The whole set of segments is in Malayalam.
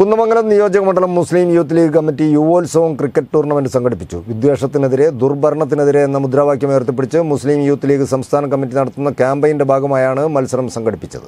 കുന്നമംഗലം നിയോജകമണ്ഡലം മുസ്ലിം യൂത്ത് ലീഗ് കമ്മിറ്റി യുവോത്സവം ക്രിക്കറ്റ് ടൂർണമെന്റ് സംഘടിപ്പിച്ചു. വിദ്വേഷത്തിനെതിരെ ദുർഭരണത്തിനെതിരെ എന്ന മുദ്രാവാക്യം ഉയർത്തിപ്പിടിച്ച് മുസ്ലിം യൂത്ത് ലീഗ് സംസ്ഥാന കമ്മിറ്റി നടത്തുന്ന ക്യാമ്പയിന്റെ ഭാഗമായാണ് മത്സരം സംഘടിപ്പിച്ചത്.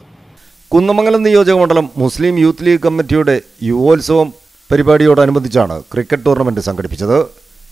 കുന്നമംഗലം നിയോജകമണ്ഡലം മുസ്ലിം യൂത്ത് ലീഗ് കമ്മിറ്റിയുടെ യുവോത്സവം പരിപാടിയോടനുബന്ധിച്ചാണ് ക്രിക്കറ്റ് ടൂർണമെന്റ് സംഘടിപ്പിച്ചത്.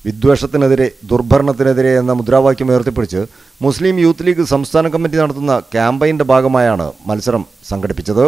വിദ്വേഷത്തിനെതിരെ ദുർഭരണത്തിനെതിരെ എന്ന മുദ്രാവാക്യം ഉയർത്തിപ്പിടിച്ച് മുസ്ലിം യൂത്ത് ലീഗ് സംസ്ഥാന കമ്മിറ്റി നടത്തുന്ന ക്യാമ്പയിന്റെ ഭാഗമായാണ് മത്സരം സംഘടിപ്പിച്ചത്.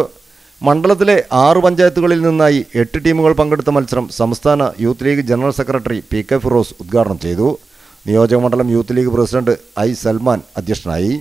മണ്ഡലത്തിലെ ആറ് പഞ്ചായത്തുകളിൽ നിന്നായി എട്ട് ടീമുകൾ പങ്കെടുത്ത മത്സരം സംസ്ഥാന youth league general secretary P K Firoz ഉദ്ഘാടനം ചെയ്തു. നിയോജക മണ്ഡലം youth league president I Salman അധ്യക്ഷനായി.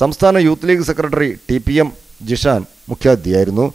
സംസ്ഥാന youth league secretary T P M Jishan മുഖ്യാതിഥിയായിരുന്നു.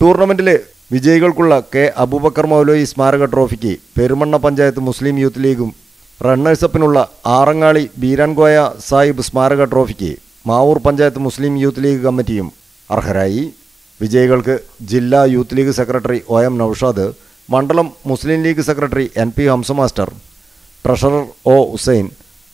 ടൂർണമെന്റിലെ വിജയികൾക്കുള്ള കെ അബൂബക്കർ മൗലോയി സ്മാരക ട്രോഫിക്ക് പെരുമണ്ണ പഞ്ചായത്ത് മുസ്ലിം യൂത്ത് ലീഗും റണ്ണേഴ്സപ്പിനുള്ള ആറങ്ങാളി ബീരാൻകോയ സാഹിബ് സ്മാരക ട്രോഫിക്ക് Mavoor panchayat Muslim youth league കമ്മിറ്റിയും അർഹരായി. വിജയികൾക്ക് ജില്ലാ youth league secretary O M Naushad മണ്ഡലം Muslim league secretary N P Hamza master treasurer O Hussain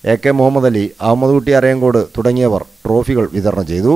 A K Muhammad Ali Ahmed Kutty Arayankode തുടങ്ങിയവർ ട്രോഫികൾ വിതരണം ചെയ്തു.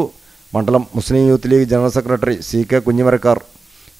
മണ്ഡലം Muslim youth league general secretary C K Kunhimarakkar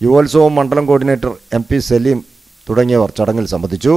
യുവോത്സവം മണ്ഡലം കോർഡിനേറ്റർ എം പി സലീം തുടങ്ങിയവർ ചടങ്ങിൽ സംബന്ധിച്ചു.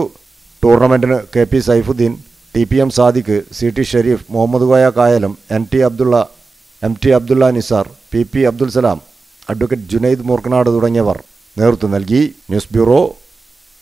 ടൂർണമെന്റിന് K P Saifuddin T P M Sadiq C T Shareef Muhammad Koya Kayalam N T Abdulla M T Abdulla Nisar P P Abdul Salam advocate Junaid Moorkanad തുടങ്ങിയവർ നേതൃത്വം നൽകി. News bureau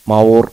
Mavoor.